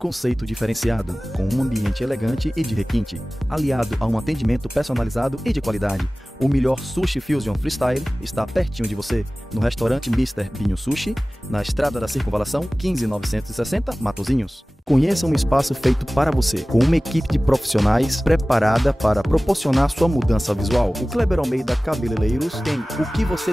Conceito diferenciado, com um ambiente elegante e de requinte, aliado a um atendimento personalizado e de qualidade. O melhor Sushi Fusion Freestyle está pertinho de você, no restaurante Mr. Binho Sushi, na Estrada da Circunvalação 15960, Matozinhos. Conheça um espaço feito para você, com uma equipe de profissionais preparada para proporcionar sua mudança visual. O Kleber Almeida Cabeleireiros tem o que você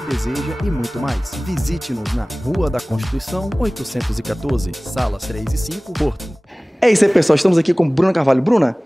deseja e muito mais. Visite-nos na Rua da Constituição 814, salas 3 e 5, Porto. É isso aí, pessoal. Estamos aqui com Bruna Carvalho. Bruna,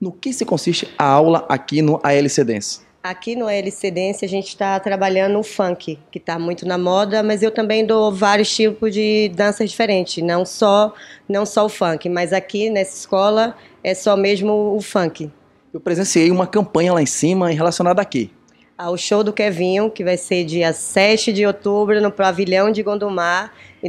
no que se consiste a aula aqui no ALC Dance? Aqui no ALC Dance a gente está trabalhando o funk, que está muito na moda, mas eu também dou vários tipos de danças diferentes, não só, não só o funk, mas aqui nessa escola é só mesmo o funk. Eu presenciei uma campanha lá em cima relacionada a quê? Ao show do Kevinho, que vai ser dia 7 de outubro no Pavilhão de Gondomar, e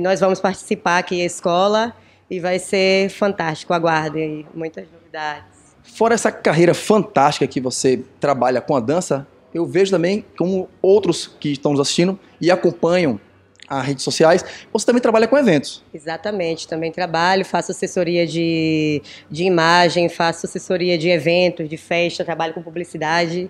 nós vamos participar aqui a escola e vai ser fantástico. Aguardem aí, muitas novidades. Fora essa carreira fantástica que você trabalha com a dança, eu vejo também como outros que estão nos assistindo e acompanham as redes sociais, você também trabalha com eventos. Exatamente, também trabalho, faço assessoria de, de imagem, faço assessoria de eventos, de festa, trabalho com publicidade,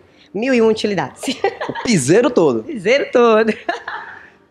mil e um utilidades. O piseiro todo. Piseiro todo.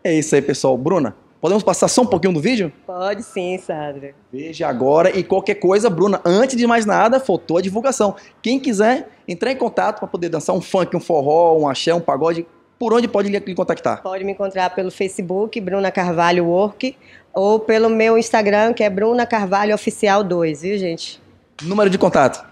É isso aí, pessoal. Bruna, Podemos passar só um pouquinho do vídeo? Pode sim, Sandra. Veja agora e qualquer coisa, Bruna, antes de mais nada, faltou a divulgação. Quem quiser entrar em contato para poder dançar um funk, um forró, um axé, um pagode, por onde pode lhe contactar? Pode me encontrar pelo Facebook, Bruna Carvalho Work, ou pelo meu Instagram, que é Bruna Carvalho Oficial 2, viu, gente? Número de contato?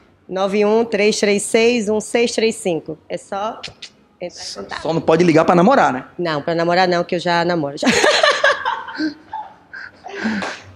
913361635. É só entrar em contato. Só não pode ligar para namorar, né? Não, para namorar não, que eu já namoro já.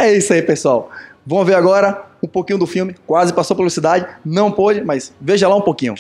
É isso aí, pessoal. Vamos ver agora um pouquinho do filme. Quase passou publicidade, não pôde, mas veja lá um pouquinho.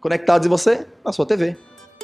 Conectados em você, na sua TV.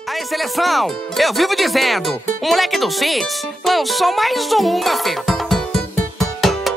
Aí, seleção, eu vivo dizendo, o moleque do Cits lançou mais uma, filho.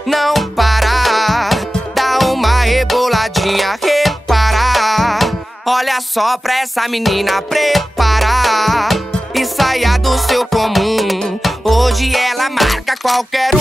Não parar, dá uma reboladinha, reparar. Olha só pra essa menina preparar e saia do seu comum. Hoje ela marca qualquer um.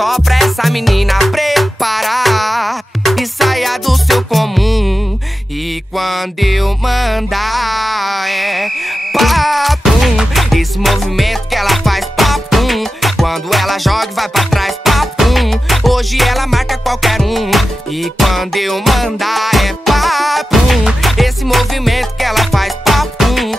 Só pra essa menina preparar e saia do seu comum. E quando eu mandar, é papum. Esse movimento que ela faz, papum. Quando ela joga e vai pra trás, papum. Hoje ela marca qualquer um. E quando eu mandar, é papum. Esse movimento que ela faz, papum.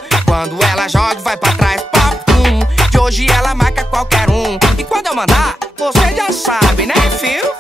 Quando ela joga e vai pra trás, papum. De hoje ela marca qualquer um. E quando eu mandar, você já sabe, né, fio?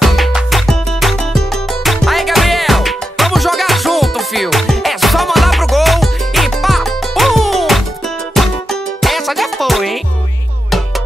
Aí, Gabriel, vamos jogar junto, fio. É só mandar pro gol e papum. Essa já foi, hein?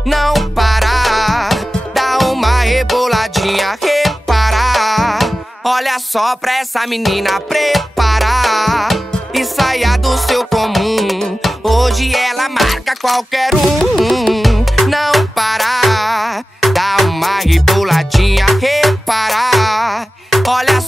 Não parar, dá uma reboladinha, reparar. Olha só pra essa menina preparar e saia do seu comum. Hoje ela marca qualquer um.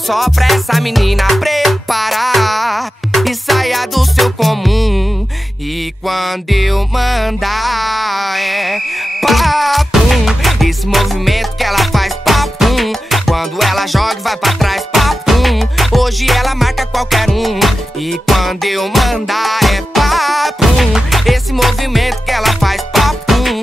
Só pra essa menina preparar e saia do seu comum. E quando eu mandar, é papum. Esse movimento que ela faz, papum. Quando ela joga e vai pra trás, papum. Hoje ela marca qualquer um. E quando eu mandar, é papum. Esse movimento que ela faz, papum.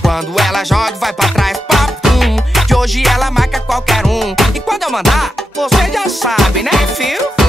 Quando ela joga e vai pra trás, papum. De hoje ela marca qualquer um. E quando eu mandar, você já sabe, né, fio?